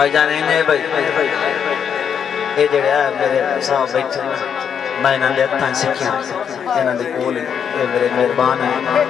بھائی جانے نے بھائی۔ یہ جڑے ہے میرے صاحب بیٹھے میں انہاں دے ہتھاں سکھیا انہاں دے کول یہ میرے مہربان ہیں۔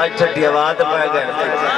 آج ٹھڈی آواز پہ گئے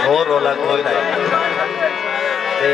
اور رولا کوئی نہیں تے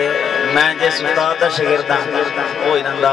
میں جس استاد دا شاگرد ہاں وہ انہاں دا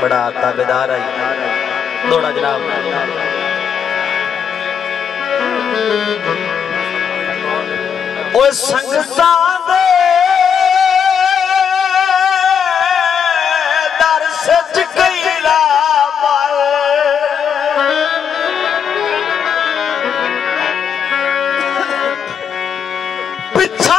بڑا تابعدار آئی۔ دوڑا جناب۔ اوے سنگتاں دے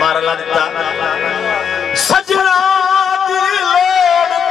ਮਾਰ ਲਾ ਦਿੱਤਾ رزما سجنا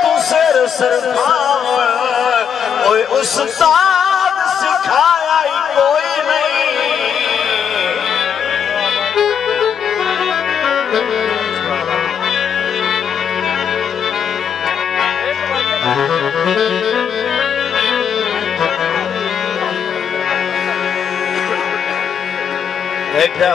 تو سر اوے استاد سکھایا ہی کوئی نہیں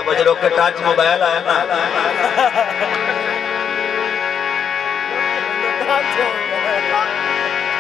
بجروں کے ٹاچ موبائل آیا نا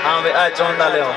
ہاں بے آئے چون ڈالے ہوں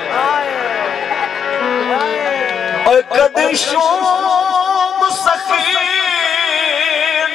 اور کدی شوم سخی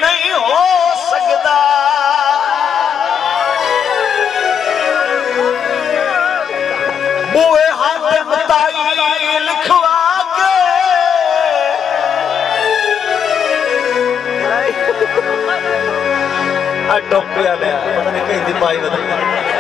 نہیں ہو سکتا۔ بوئے ہاتھ متائی لکھوا کے۔ ٹوپی والے پتہ نہیں کہیں دی پائی بدل۔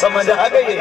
سمجھ آ گئی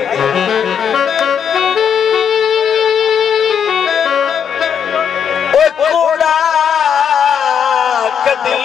کوڑا کدی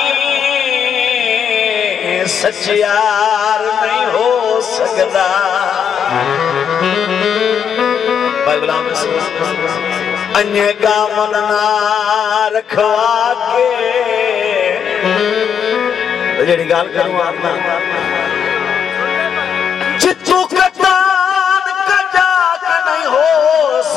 سچیار نہیں ہو سکتا۔ بھائی غلام انیہ کا من نہ رکھوا کے۔ جڑی گال کروں آپ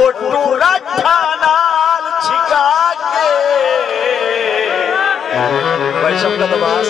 اور فوٹو رٹھا نال چھکا کے۔ بھائی شب کا دباس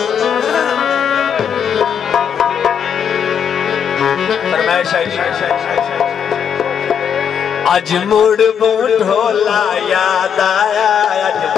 فرمائش اج موڑ ڈھولا یاد آیا اج اج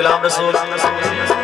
I'm the soul, I'm.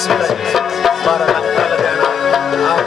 I'm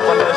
gonna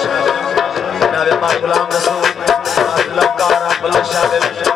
show you. You.